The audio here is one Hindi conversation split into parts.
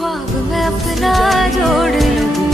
ख्वाब मैं अपना जोड़ लूँ।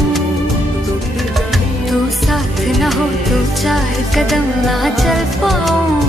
तू साथ न हो तो चार कदम ना चल पाऊँ।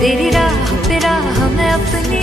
तेरी राह पे राह मैं अपनी